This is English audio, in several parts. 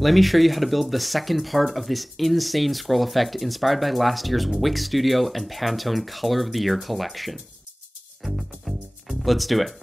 Let me show you how to build the second part of this insane scroll effect inspired by last year's Wix Studio and Pantone Color of the Year collection. Let's do it.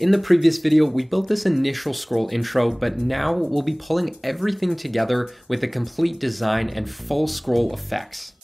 In the previous video, we built this initial scroll intro, but now we'll be pulling everything together with a complete design and full scroll effects.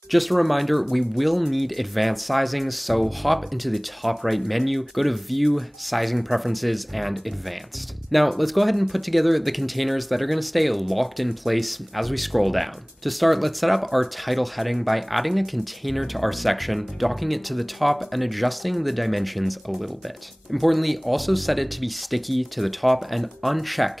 Just a reminder, we will need advanced sizing, so hop into the top right menu, go to View, Sizing Preferences, and Advanced. Now, let's go ahead and put together the containers that are gonna stay locked in place as we scroll down. To start, let's set up our title heading by adding a container to our section, docking it to the top, and adjusting the dimensions a little bit. Importantly, also set it to be sticky to the top and uncheck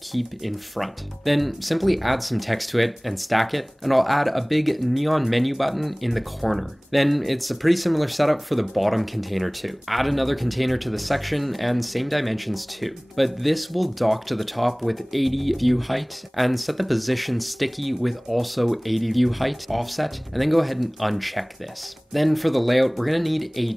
keep in front. Then simply add some text to it and stack it, and I'll add a big neon menu button in the corner. Then it's a pretty similar setup for the bottom container too. Add another container to the section and same dimensions too. But this will dock to the top with 80 view height and set the position sticky with also 80 view height offset, and then go ahead and uncheck this. Then for the layout, we're gonna need a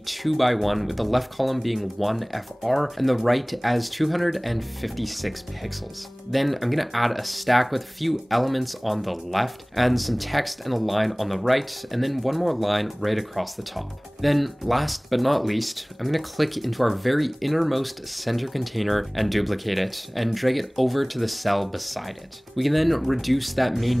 two by one with the left column being one FR and the right as 256 pixels. Then I'm gonna add a stack with a few elements on the left and some text and a line on the right, and then one more line right across the top. Then last but not least, I'm gonna click into our very innermost center container and duplicate it and drag it over to the cell beside it. We can then reduce that main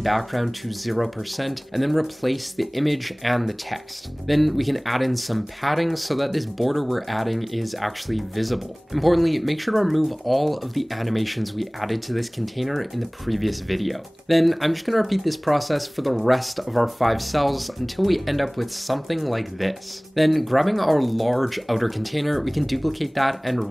background to 0% and then replace the image and the text. Then we can add in some padding so that this border we're adding is actually visible. Importantly, make sure to remove all of the animations we added to this container in the previous video. Then I'm just gonna repeat this process for the rest of our five cells until we end up with something like this. Then grabbing our large outer container, we can duplicate that and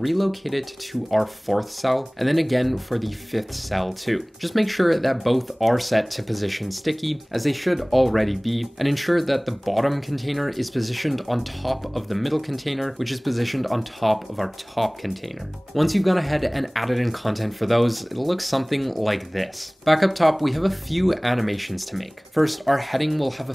relocate it to our fourth and then again for the fifth cell too. Just make sure that both are set to position sticky, as they should already be, and ensure that the bottom container is positioned on top of the middle container, which is positioned on top of our top container. Once you've gone ahead and added in content for those, it'll look something like this. Back up top, we have a few animations to make. First, our heading will have a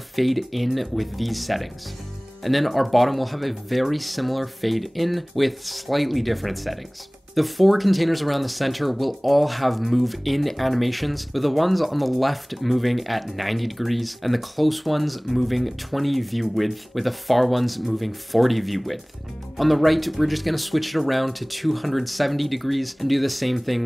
fade in with these settings. And then our bottom will have a very similar fade in with slightly different settings. The four containers around the center will all have move in animations, with the ones on the left moving at 90 degrees and the close ones moving 20 view width, with the far ones moving 40 view width. On the right, we're just gonna switch it around to 270 degrees and do the same thing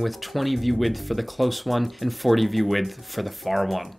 with 20 view width for the close one and 40 view width for the far one.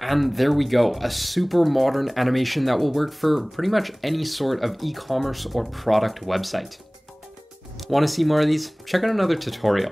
And there we go, a super modern animation that will work for pretty much any sort of e-commerce or product website. Want to see more of these? Check out another tutorial.